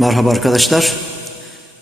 Merhaba arkadaşlar.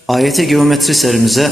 AYT geometri serimize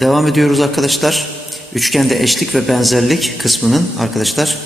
devam ediyoruz arkadaşlar. Üçgende eşlik ve benzerlik kısmının arkadaşlar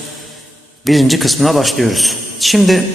birinci kısmına başlıyoruz. Şimdi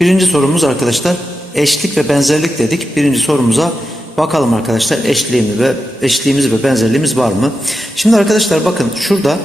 birinci sorumuz arkadaşlar eşlik ve benzerlik dedik. Birinci sorumuza bakalım arkadaşlar eşliğimiz ve eşliğimiz ve benzerliğimiz var mı? Şimdi arkadaşlar bakın şurada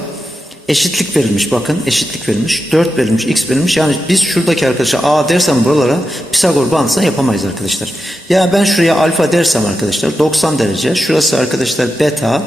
eşitlik verilmiş bakın eşitlik verilmiş 4 verilmiş x verilmiş yani biz şuradaki arkadaşlar a dersem buralara Pisagor bağıntısını yapamayız arkadaşlar. Yani ben şuraya alfa dersem arkadaşlar 90 derece şurası arkadaşlar beta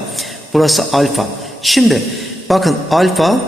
burası alfa. Şimdi bakın alfa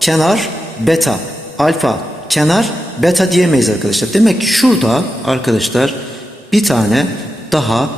kenar beta alfa kenar beta diyemeyiz arkadaşlar. Demek ki şurada arkadaşlar bir tane daha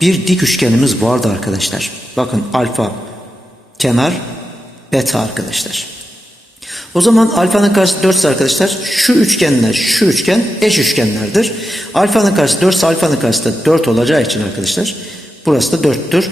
bir dik üçgenimiz vardı arkadaşlar. Bakın alfa kenar beta arkadaşlar. O zaman alfanın karşısı 4 ise arkadaşlar şu üçgenler şu üçgen eş üçgenlerdir. Alfanın karşısı 4 ise alfanın karşısı da 4 olacağı için arkadaşlar burası da 4'tür.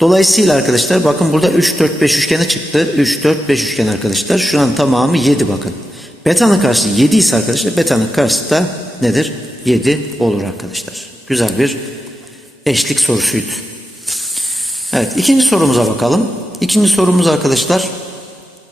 Dolayısıyla arkadaşlar bakın burada 3 4 5 üçgeni çıktı. 3 4 5 üçgen arkadaşlar. Şu an tamamı 7 bakın. Beta'nın karşısı 7 ise arkadaşlar beta'nın karşısı da nedir? 7 olur arkadaşlar. Güzel bir eşlik sorusuydu. Evet ikinci sorumuza bakalım. İkinci sorumuz arkadaşlar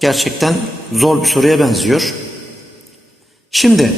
gerçekten zor bir soruya benziyor. Şimdi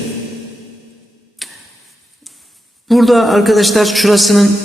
burada arkadaşlar şurasının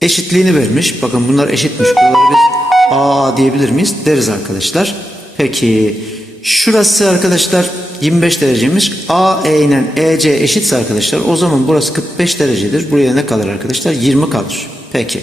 eşitliğini vermiş. Bakın bunlar eşitmiş. Buraları biz A diyebilir miyiz? Deriz arkadaşlar. Peki şurası arkadaşlar 25 dereceymiş. A, E ile EC eşitse arkadaşlar o zaman burası 45 derecedir. Buraya ne kalır arkadaşlar? 20 kalır. Peki.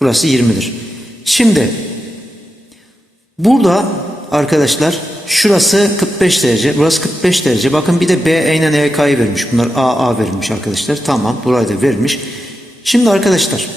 Burası 20'dir. Şimdi burada arkadaşlar şurası 45 derece. Burası 45 derece. Bakın bir de B E ile EK'yı vermiş. Bunlar A A verilmiş arkadaşlar. Tamam. Burayı da vermiş. Şimdi arkadaşlar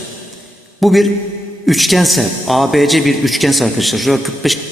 bu bir üçgense ABC bir üçgense arkadaşlar şurada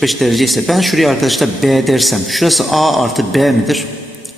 45-45 derece ise ben şuraya arkadaşlar B dersem şurası A artı B midir?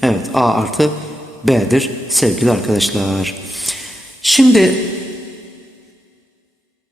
Evet A artı B'dir sevgili arkadaşlar. Şimdi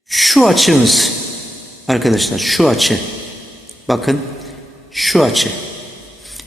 şu açımız arkadaşlar şu açı bakın şu açı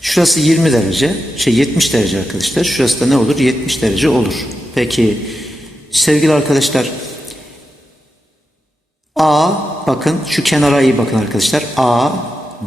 şurası 20 derece şey 70 derece arkadaşlar şurası da ne olur 70 derece olur. Peki sevgili arkadaşlar A bakın şu kenara iyi bakın arkadaşlar. A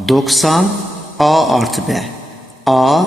90 A artı B. A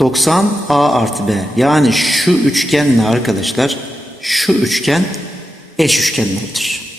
90 A artı B. Yani şu üçgenle arkadaşlar şu üçgen eş üçgenlerdir.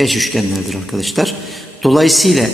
Eş üçgenlerdir arkadaşlar. Dolayısıyla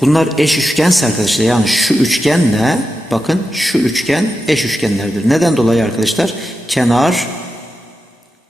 bunlar eş üçgense arkadaşlar yani şu üçgenle bakın şu üçgen eş üçgenlerdir. Neden dolayı arkadaşlar? Kenar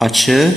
açı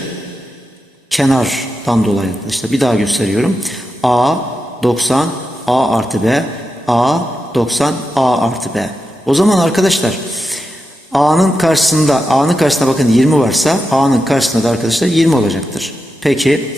kenardan dolayı arkadaşlar. Bir daha gösteriyorum. A 90 A artı B A 90 A artı B. O zaman arkadaşlar A'nın karşısında A'nın karşısında bakın 20 varsa A'nın karşısında da arkadaşlar 20 olacaktır. Peki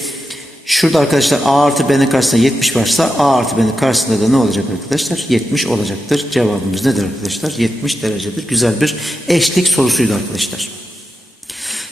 şurada arkadaşlar A artı B'nin karşısında 70 varsa A artı B'nin karşısında da ne olacak arkadaşlar? 70 olacaktır. Cevabımız nedir arkadaşlar? 70 derecedir. Güzel bir eşlik sorusuydu arkadaşlar.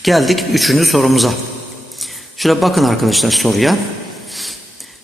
Geldik üçüncü sorumuza. Şöyle bakın arkadaşlar soruya.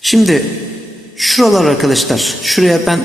Şimdi şuralar arkadaşlar şuraya ben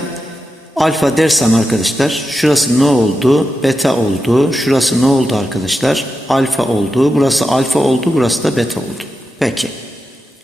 alfa dersem arkadaşlar şurası ne oldu? Beta oldu. Şurası ne oldu arkadaşlar? Alfa oldu. Burası alfa oldu. Burası da beta oldu. Peki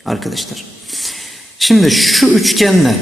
arkadaşlar. Şimdi şu üçgenle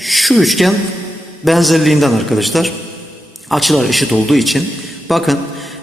şu üçgen benzerliğinden arkadaşlar açılar eşit olduğu için bakın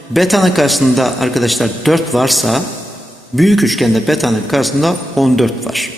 beta'nın karşısında arkadaşlar 4 varsa Büyük üçgende beta'nın karşısında 14 var.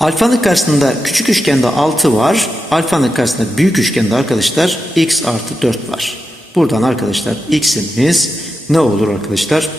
Alfanın karşısında küçük üçgende 6 var. Alfanın karşısında büyük üçgende arkadaşlar x artı 4 var. Buradan arkadaşlar x'imiz ne olur arkadaşlar?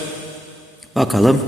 Bakalım.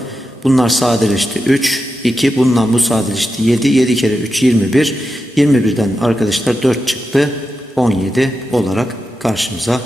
Bunlar sadeleşti 3, 2. Bundan bu sadeleşti 7. 7 kere 3 21. 21'den arkadaşlar 4 çıktı. 17 olarak karşımıza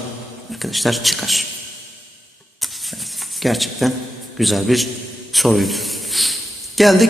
arkadaşlar çıkar. Gerçekten Güzel bir soruydu. Geldik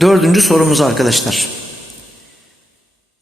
dördüncü sorumuza arkadaşlar.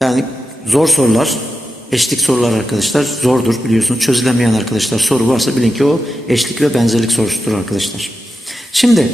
Yani zor sorular, eşlik sorular arkadaşlar zordur biliyorsunuz. Çözülemeyen arkadaşlar soru varsa bilin ki o eşlik ve benzerlik sorusudur arkadaşlar. Şimdi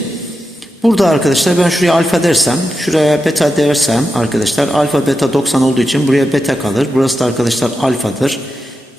burada arkadaşlar ben şuraya alfa dersem, şuraya beta dersem arkadaşlar alfa beta 90 olduğu için buraya beta kalır. Burası da arkadaşlar alfadır.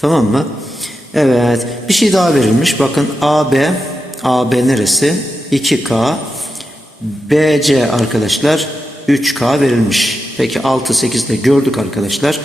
Tamam mı? Evet. Bir şey daha verilmiş. Bakın AB AB neresi? 2K. BC arkadaşlar 3K verilmiş. Peki 6, 8'de gördük arkadaşlar.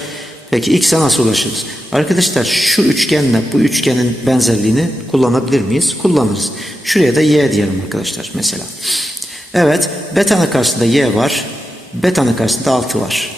Peki X'e nasıl ulaşırız? Arkadaşlar şu üçgenle bu üçgenin benzerliğini kullanabilir miyiz? Kullanırız. Şuraya da Y diyelim arkadaşlar mesela. Evet beta'nın karşısında Y var. Beta'nın karşısında 6 var.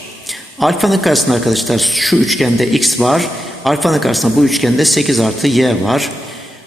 Alfanın karşısında arkadaşlar şu üçgende X var. Alfanın karşısında bu üçgende 8 artı Y var.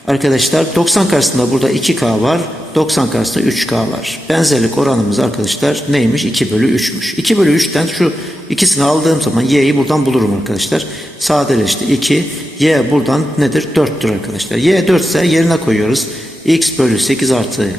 Arkadaşlar 90 karşısında burada 2K var. 90 karşısında 3K var. Benzerlik oranımız arkadaşlar neymiş? 2 bölü 3'müş. 2 bölü 3'ten şu ikisini aldığım zaman Y'yi buradan bulurum arkadaşlar. Sadeleşti 2. Y buradan nedir? 4'tür arkadaşlar. Y 4 ise yerine koyuyoruz. X bölü 8 artı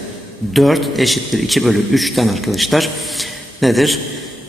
4 eşittir 2 bölü 3'ten arkadaşlar. Nedir?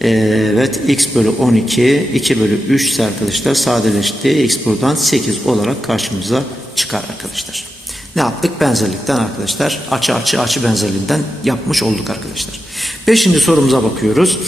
Evet x bölü 12 2 bölü 3 ise arkadaşlar sadeleşti. X buradan 8 olarak karşımıza çıkar arkadaşlar. Ne yaptık? Benzerlikten arkadaşlar. Açı açı açı benzerliğinden yapmış olduk arkadaşlar. Beşinci sorumuza bakıyoruz.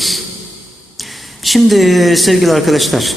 Şimdi sevgili arkadaşlar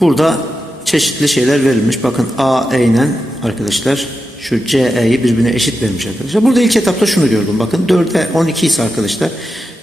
burada çeşitli şeyler verilmiş. Bakın A, E ile arkadaşlar şu CE'yi birbirine eşit vermiş arkadaşlar. Burada ilk etapta şunu gördüm. Bakın 4'e 12 ise arkadaşlar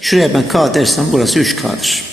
şuraya ben K dersem burası 3K'dır.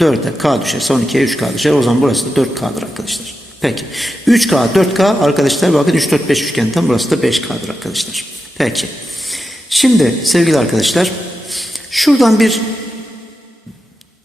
4'e K düşerse 12'ye 3K düşer. O zaman burası da 4K'dır arkadaşlar. Peki. 3K, 4K arkadaşlar bakın 3, 4, 5 üçgenden burası da 5K'dır arkadaşlar. Peki. Şimdi sevgili arkadaşlar şuradan bir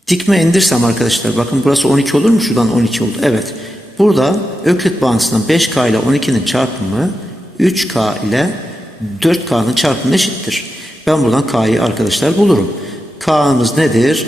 dikme indirsem arkadaşlar bakın burası 12 olur mu? Şuradan 12 oldu. Evet. Burada Öklit bağıntısından 5K ile 12'nin çarpımı 3K ile 4K'nın çarpımı eşittir. Ben buradan K'yı arkadaşlar bulurum. K'mız nedir?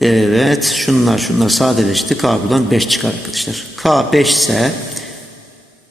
Evet şunlar şunlar sadeleşti. K buradan 5 çıkar arkadaşlar. K 5 ise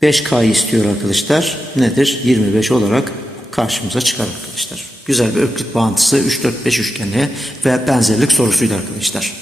5K'yı istiyor arkadaşlar. Nedir? 25 olarak karşımıza çıkar arkadaşlar. Güzel bir öklit bağıntısı 3 4 5 üçgeni ve benzerlik sorusuydu arkadaşlar.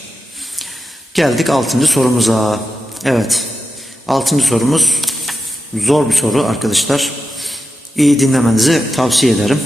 Geldik 6. sorumuza. Evet. 6. sorumuz zor bir soru arkadaşlar. İyi dinlemenizi tavsiye ederim.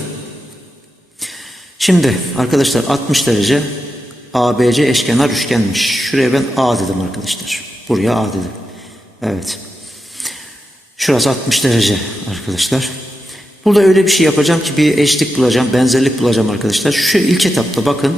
Şimdi arkadaşlar 60 derece ABC eşkenar üçgenmiş. Şuraya ben A dedim arkadaşlar. Buraya A dedim. Evet. Şurası 60 derece arkadaşlar. Burada öyle bir şey yapacağım ki bir eşlik bulacağım, benzerlik bulacağım arkadaşlar. Şu ilk etapta bakın.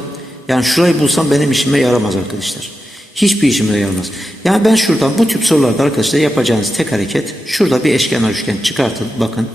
Yani şurayı bulsam benim işime yaramaz arkadaşlar. Hiçbir işime yaramaz. Yani ben şuradan bu tip sorularda arkadaşlar yapacağınız tek hareket şurada bir eşkenar üçgen çıkartın. Bakın.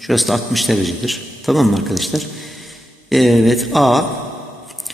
Şurası da 60 derecedir. Tamam mı arkadaşlar? Evet A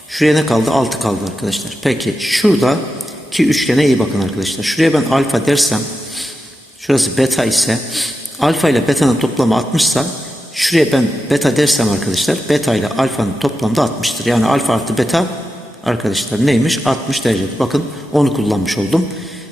Şuraya ne kaldı? 6 kaldı arkadaşlar. Peki şurada ki üçgene iyi bakın arkadaşlar. Şuraya ben alfa dersem şurası beta ise alfa ile beta'nın toplamı 60 ise şuraya ben beta dersem arkadaşlar beta ile alfanın toplamı da 60'tır. Yani alfa artı beta arkadaşlar neymiş? 60 derece. Bakın onu kullanmış oldum.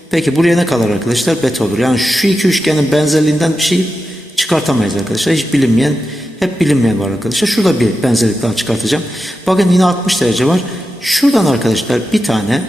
Peki buraya ne kalır arkadaşlar? Beta olur. Yani şu iki üçgenin benzerliğinden bir şey çıkartamayız arkadaşlar. Hiç bilinmeyen hep bilinmeyen var arkadaşlar. Şurada bir benzerlik daha çıkartacağım. Bakın yine 60 derece var. Şuradan arkadaşlar bir tane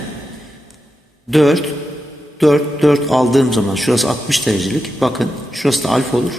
4 4 4 aldığım zaman şurası 60 derecelik. Bakın şurası da alfa olur.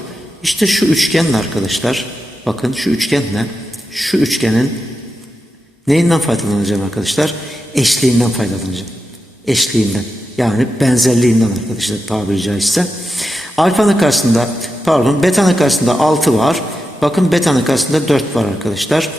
İşte şu üçgenle arkadaşlar. Bakın şu üçgenle şu üçgenin neyinden faydalanacağım arkadaşlar? Eşliğinden faydalanacağım. Eşliğinden. Yani benzerliğinden arkadaşlar tabiri caizse. Alfanın karşısında pardon beta'nın karşısında 6 var. Bakın beta'nın karşısında 4 var arkadaşlar.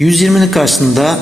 120'nin karşısında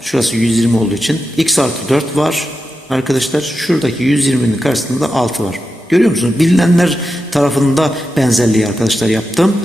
şurası 120 olduğu için x artı 4 var. Arkadaşlar şuradaki 120'nin karşısında da 6 var. Görüyor musunuz? Bilinenler tarafında benzerliği arkadaşlar yaptım.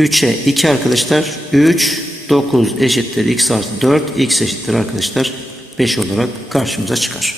3'e 2 arkadaşlar. 3, 9 eşittir x artı 4. x eşittir arkadaşlar 5 olarak karşımıza çıkar.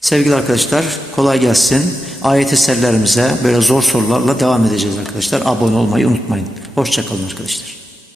Sevgili arkadaşlar kolay gelsin. Ayet eserlerimize böyle zor sorularla devam edeceğiz arkadaşlar. Abone olmayı unutmayın. Hoşçakalın arkadaşlar.